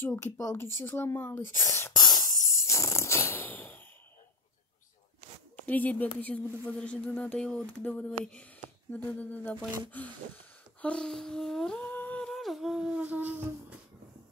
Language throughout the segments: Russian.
Елки-палки, все сломалось. Ребят, я сейчас буду возвращаться на этой лодке. Давай, давай. Да-да-да-да, поехали.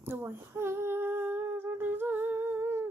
Давай.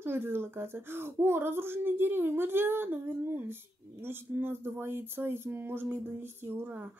Что это за локация? О, разрушенные деревья. Мы реально вернулись. Значит, у нас два яйца, и мы можем их донести. Ура.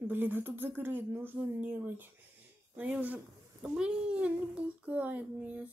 Блин, а тут закрыт. Ну что делать? А я уже... Блин, не пускает меня.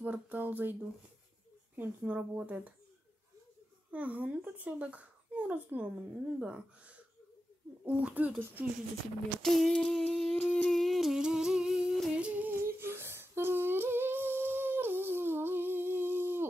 Может, в портал зайду. Вот он работает. Ага, ну тут все так, ну, разломано, ну да. Ух ты, это что еще за фигня?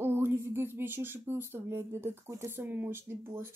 О, нифига себе, еще шипы уставлять. Это какой-то самый мощный босс.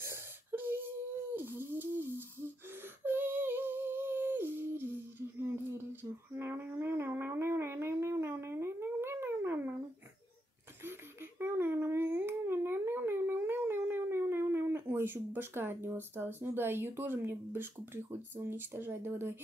Ой, еще башка от него осталась. Ну да, ее тоже мне башку приходится уничтожать. Давай, давай.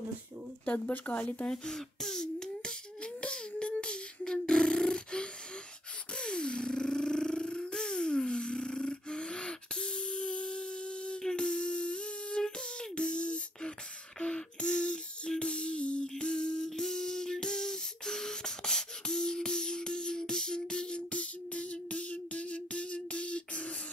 Все? Так, башка летает.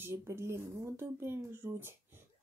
Налетающие, блин. Ну это прям жуть.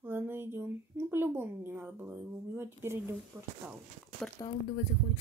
Ладно, идем. Ну, по-любому мне надо было его убивать. Теперь идем в портал. В портал давай заходим.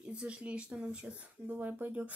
И зашли, что нам сейчас? Давай пойдем.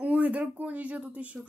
Ой, драконище тут еще.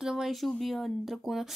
Давай еще убьем дракона.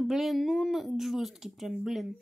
Блин, ну он жесткий прям, блин.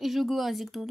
Еще глазик тут.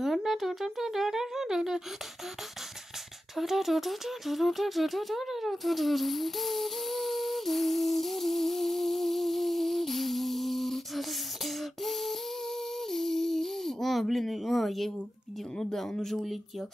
А, блин, а, я его победил. Ну да, он уже улетел.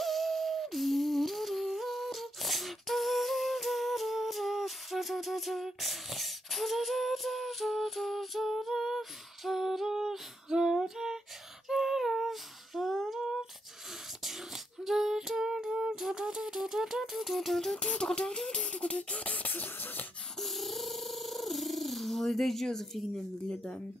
Да что за фигня летаем?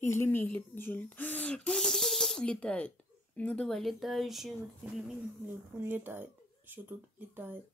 Фиглемигли еще летают. Ну давай, летающий вот фиглемигли, он летает. Еще тут летает.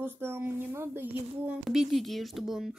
Просто мне надо его победить, чтобы он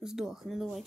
сдох. Ну давай.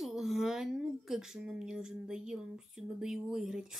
Ага, ну как же она мне уже надоела, ну все, надо его выиграть.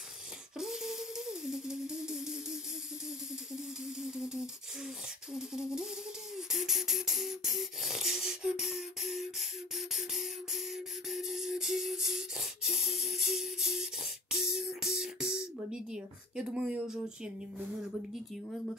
Я думаю, я уже вообще не нужно победить его.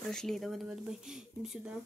Прошли, давай, давай, давай. Идем сюда.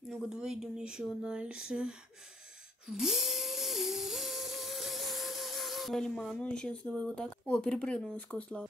Ну-ка, давай идем еще дальше. Альма, ну сейчас давай вот так. О, перепрыгнула сквозь лаву.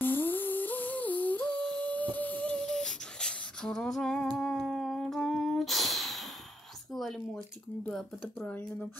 Сказали мостик, ну да, это правильно нам.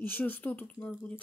Еще что тут у нас будет?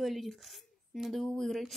Сюда летит. Надо его выиграть.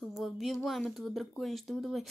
Вот, убиваем этого драконища. Давай, давай.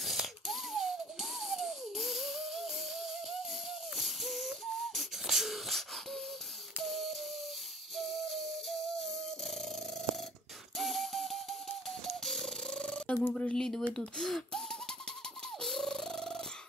Так, мы прошли, давай тут.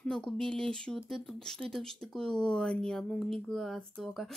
Так, убили еще вот эту. Что это вообще такое? О, нет, ну не глаз только.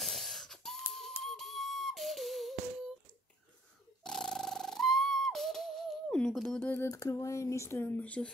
Ну-ка, давай, давай, открываем. И что нам сейчас?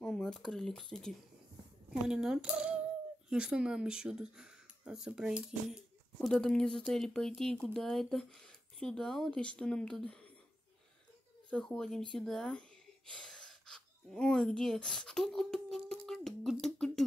О, мы открыли, кстати. О, не надо. И что нам еще тут надо пройти? Куда-то мне заставили пойти, и куда это? Сюда вот, и что нам тут? Заходим сюда. Ой, где?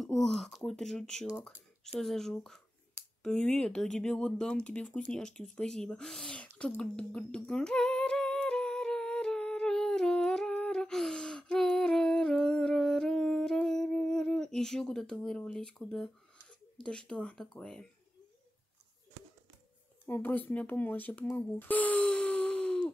О, какой-то жучок. Что за жук? Привет, а тебе вот дам тебе вкусняшки, спасибо. Еще куда-то вырвались, куда? Да что такое? Он просит меня помочь, я помогу.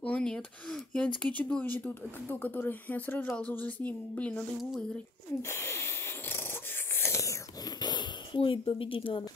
О нет, янские чудовище тут. Это то, которое я сражался уже с ним. Блин, надо его выиграть. Ой, победить надо.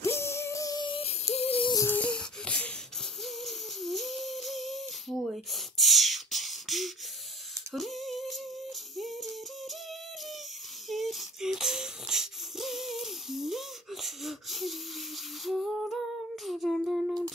Ой.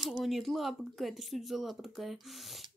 О нет, лапа какая-то. Что это за лапа такая?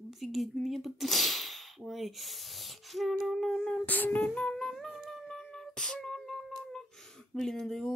Офигеть, меня под... Ой. Блин, надо его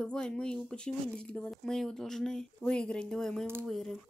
давай, мы его почти вынесли. Давай. Мы его должны выиграть. Давай, мы его выиграем.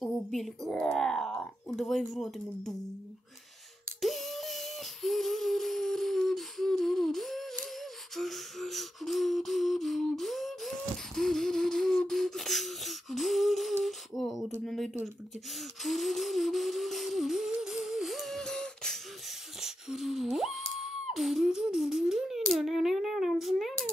О, убили. Давай в рот ему. О, вот тут надо и тоже пройти.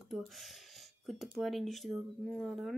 Кто? Какой-то парень что тут. Ну ладно.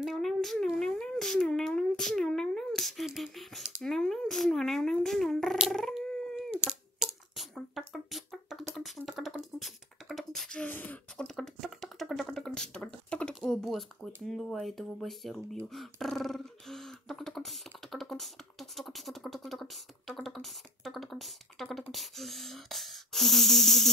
О, босс какой-то. Ну давай этого босса убью.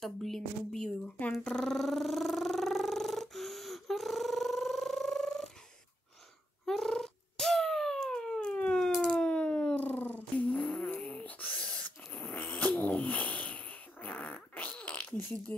Да блин, убью его.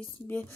Нифига себе.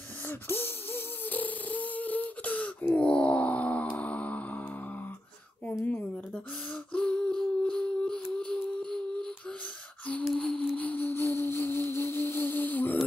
Он номер, да.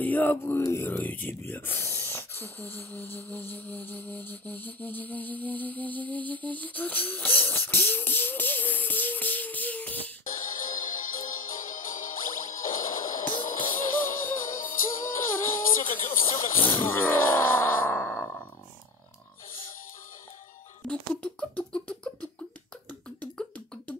Я выиграю тебя. Все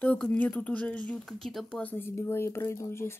Так, мне тут уже ждут какие-то опасности. Давай я пройду сейчас.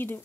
Так, скидывай.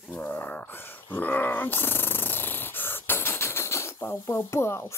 Пау, пау, пау.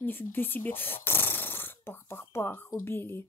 Нифига себе. Пах, пах, пах. Убили.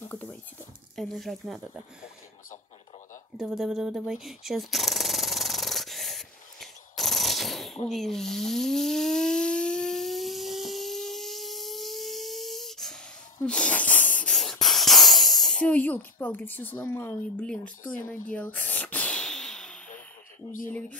Ну-ка, давай сюда. Э, нажать надо, да. Давай, давай, давай, давай. Сейчас. Все, елки-палки, все сломал. И, блин, что я наделал? Убили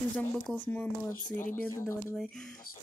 зомбаков, мы молодцы. Ребята, давай, давай.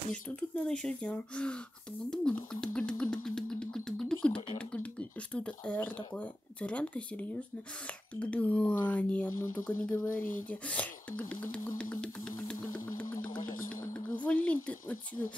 И что тут надо еще сделать? Что это R такое? Зарядка, серьезно? А, нет, ну только не говорите. Вали ты отсюда.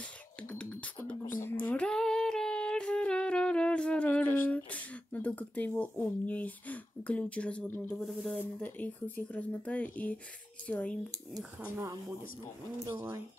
Надо как-то его... О, у меня есть ключ разводной. Давай, давай, давай. Надо их всех размотаю и все, им хана будет. Ну, давай.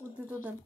Вот это да.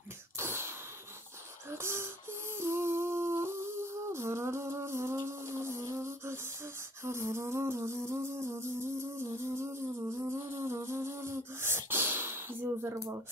Все взорвал.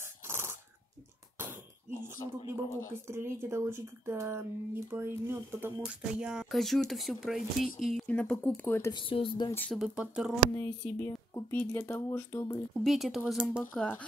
Видите, тут не могу пострелять, это очень как-то не поймет, потому что я хочу это все пройти и, на покупку это все сдать, чтобы патроны себе купить для того, чтобы убить этого зомбака.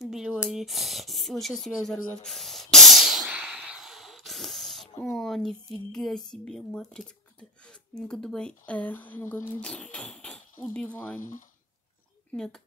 Убили, вот сейчас тебя взорвет. О, нифига себе, матрица какая-то. Ну-ка, давай, э, ну-ка, убивай. Нет.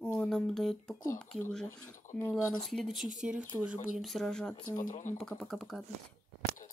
О, нам дают покупки уже. Ну ладно, в следующих сериях тоже будем сражаться. Ну, пока-пока-пока.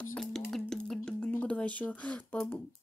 Ну-ка, давай еще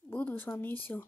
буду с вами и все.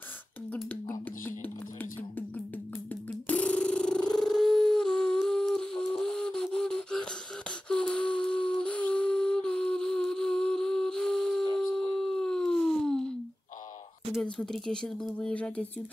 Ребята, смотрите, я сейчас буду выезжать отсюда.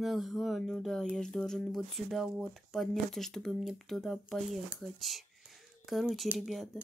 Ага, ну да, я же должен вот сюда вот подняться, чтобы мне туда поехать. Короче, ребята,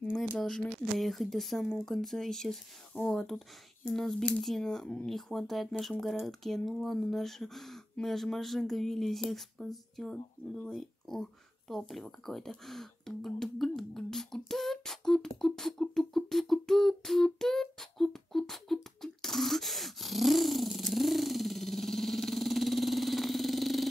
мы должны доехать до самого конца. И сейчас... О, тут у нас бензина не хватает в нашем городке. Ну ладно, наша, моя же машинка Вилли всех спасет. Давай. О, топливо какое-то.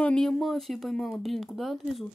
А, меня мафия поймала. Блин, куда отвезут?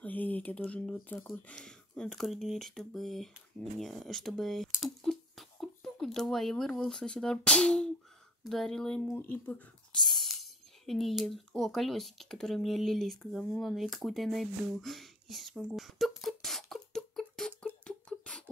Охренеть, я должен вот так вот открыть дверь, чтобы мне, чтобы... Давай, я вырвался сюда, ударила ему и по... Они едут. О, колесики, которые мне Лили сказал. Ну ладно, я какой-то найду, если смогу.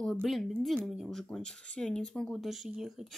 Ой, блин, бензин у меня уже кончился. Все, я не смогу дальше ехать.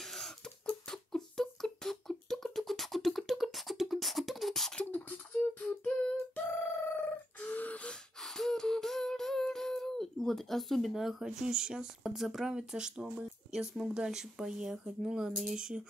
Вот, особенно я хочу сейчас подзаправиться, чтобы я смог дальше поехать. Ну ладно, я еще...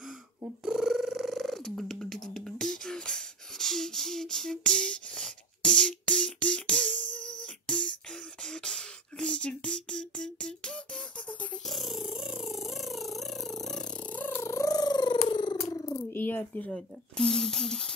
И я обижаю, да.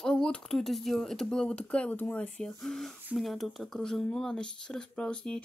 А вот кто это сделал. Это была вот такая вот мафия. Меня тут окружил. Ну ладно, сейчас расправлюсь с ней.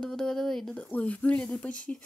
Давай, давай, давай, давай. Ой, блин, это почти.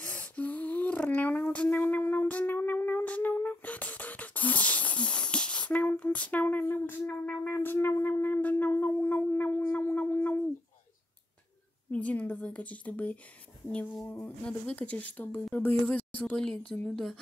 Иди надо выкачать, чтобы него надо выкачать, чтобы чтобы я вызвал полицию, ну да.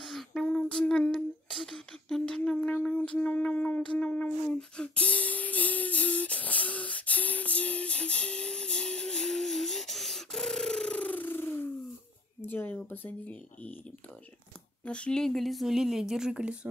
Дело его посадили и едем тоже. Нашли колесо, Лилия, держи колесо.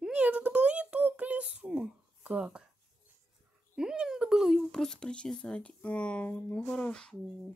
Нет, это было не то колесо. Как? Ну, Мне надо было его просто прочесать. А, ну хорошо.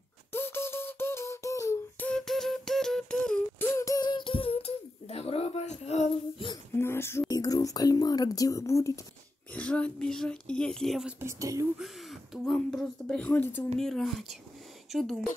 Добро пожаловать в нашу игру в кальмара, где вы будете бежать, бежать. И если я вас пристрелю, то вам просто приходится умирать. Что думаешь?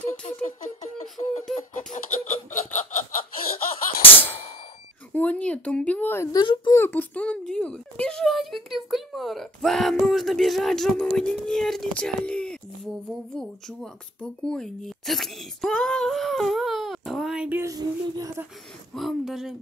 О нет, там убивают даже Пеппу, что нам делать? Бежать в игре в кальмара. Вам бежать, чтобы вы не нервничали. Во-во-во, чувак, спокойнее. Заткнись. А-а-а. Давай, бежим, ребята. Вам даже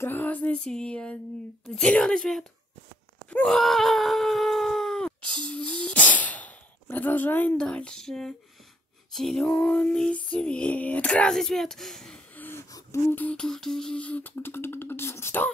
красный свет, зеленый свет. Продолжаем дальше. Зеленый свет, красный свет. Что?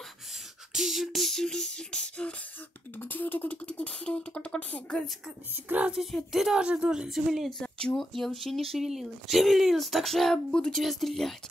Свет, ты тоже должен шевелиться. Чего? Я вообще не шевелилась. Шевелилась, так что я буду тебя стрелять.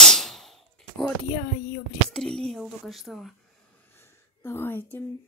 Вот я ее пристрелил только что. Давайте.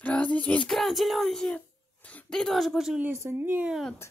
Свет, красный зеленый свет. Ты тоже пошевелился? Нет.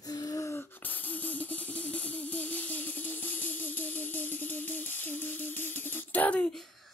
Да ты,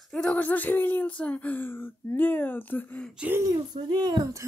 ты только что шевелился. Нет, шевелился, нет,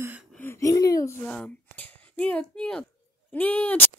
шевелился. Нет, нет, нет.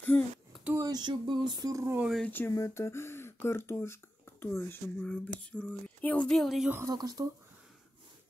Кто еще был суровее, чем эта картошка? Кто еще может быть суровее? Я убил ее только что.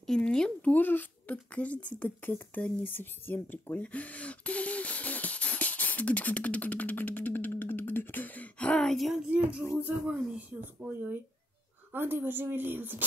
И мне тоже что кажется, это как-то не совсем прикольно. А, я держу за вами сейчас. Ой-ой. А ты пошевелился.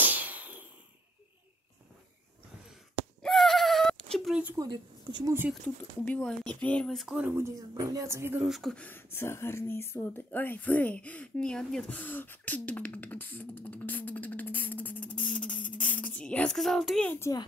Что происходит? Почему всех тут убивают? Теперь вы скоро будете отправляться в игрушку сахарные соды. Ай, вы! Нет, нет. Я сказал, ответьте!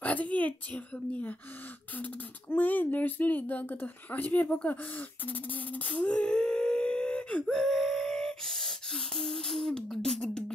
Ответьте мне. Мы дошли до года. А теперь пока... Вам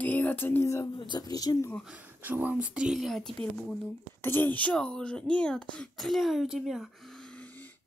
двигаться не за- запрещено. Что вам стрелять теперь буду? Да я еще уже. Нет, стреляю тебя.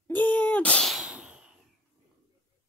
Нет.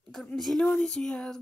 Зеленый цвет.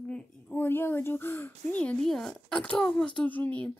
Вот я хочу. Нет, я. А кто у вас тут шумит?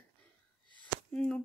Ну,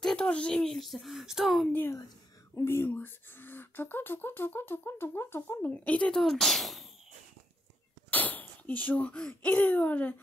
Ты тоже шевелишься. Что вам делать? Убил вас. И ты тоже. Еще. Или даже.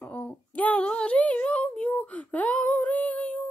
Oh. Я даже убью. Я урыгаю.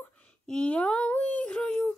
И я выиграю.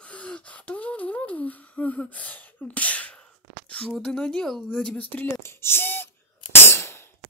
Что ты наделал? Я тебе стрелять.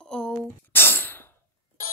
Оу.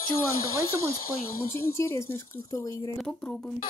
Чуван, давай с тобой споем. Очень интересно, кто выиграет. Попробуем.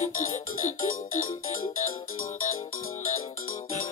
Thank you.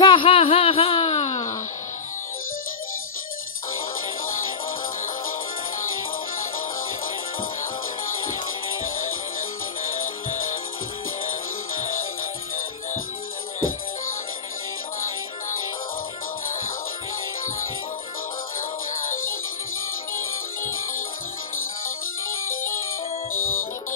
Победить! Ха-ха-ха-ха!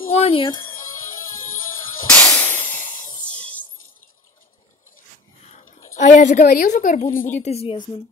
О, нет. А я же говорил, что Горбун будет известным.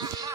Ha ha!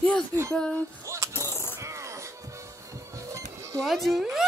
Нет, нет. э,